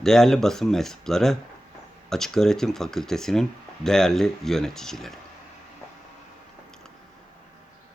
Değerli basın mensupları, Açık Öğretim Fakültesinin değerli yöneticileri.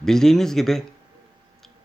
Bildiğiniz gibi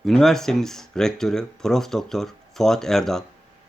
üniversitemiz rektörü Prof. Doktor Fuat Erdal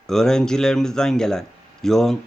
öğrencilerimizden gelen yoğun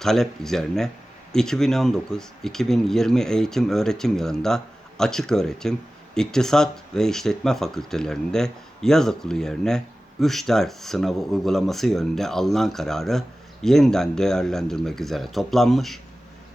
talep üzerine 2019-2020 eğitim öğretim yılında açık öğretim, iktisat ve işletme fakültelerinde yaz okulu yerine 3 ders sınavı uygulaması yönünde alınan kararı yeniden değerlendirmek üzere toplanmış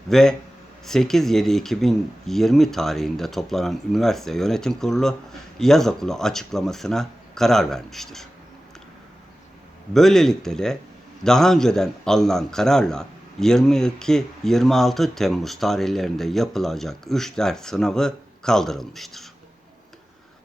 ve 8-7-2020 tarihinde toplanan üniversite yönetim kurulu yaz okulu açıklamasına karar vermiştir. Böylelikle de daha önceden alınan kararla 22-26 Temmuz tarihlerinde yapılacak 3 ders sınavı kaldırılmıştır.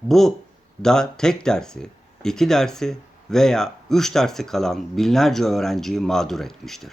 Bu da tek dersi, iki dersi veya üç dersi kalan binlerce öğrenciyi mağdur etmiştir.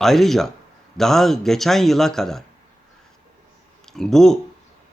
Ayrıca daha geçen yıla kadar bu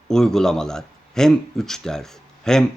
uygulamalar hem 3 ders hem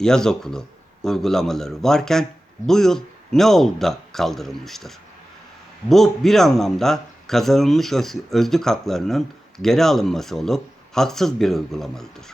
yaz okulu uygulamaları varken bu yıl ne oldu da kaldırılmıştır? Bu bir anlamda kazanılmış öz- özlük haklarının geri alınması olup haksız bir uygulamalıdır.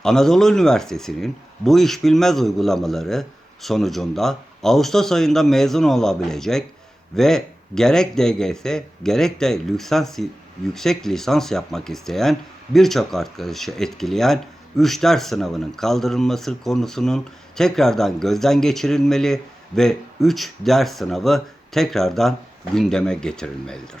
Anadolu Üniversitesi'nin bu iş bilmez uygulamaları sonucunda Ağustos ayında mezun olabilecek ve gerek DGS gerek de lisans, yüksek lisans yapmak isteyen birçok arkadaşı etkileyen 3 ders sınavının kaldırılması konusunun tekrardan gözden geçirilmeli ve 3 ders sınavı tekrardan gündeme getirilmelidir.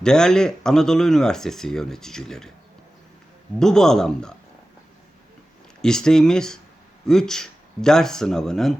Değerli Anadolu Üniversitesi yöneticileri, bu bağlamda isteğimiz 3 ders sınavının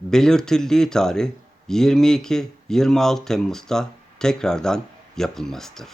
belirtildiği tarih 22-26 Temmuz'da tekrardan yapılmasıdır.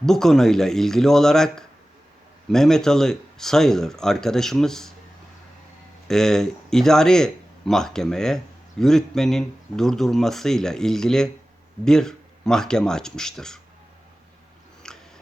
Bu konuyla ilgili olarak Mehmet Ali Sayılır arkadaşımız e, idari mahkemeye yürütmenin durdurmasıyla ilgili bir mahkeme açmıştır.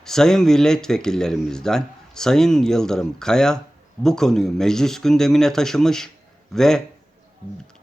Sayın milletvekillerimizden Sayın Yıldırım Kaya bu konuyu meclis gündemine taşımış ve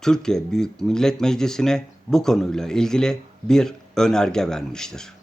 Türkiye Büyük Millet Meclisi'ne bu konuyla ilgili bir önerge vermiştir.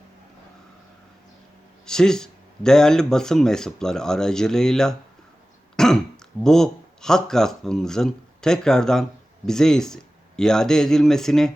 Siz değerli basın mensupları aracılığıyla bu hak gaspımızın tekrardan bize iade edilmesini,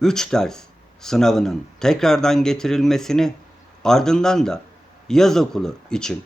3 ders sınavının tekrardan getirilmesini, ardından da yaz okulu için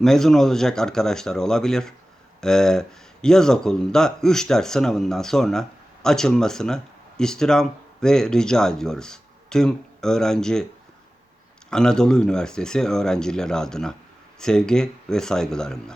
mezun olacak arkadaşlar olabilir. Ee, yaz okulunda 3 ders sınavından sonra açılmasını istirham ve rica ediyoruz. Tüm öğrenci Anadolu Üniversitesi öğrencileri adına sevgi ve saygılarımla.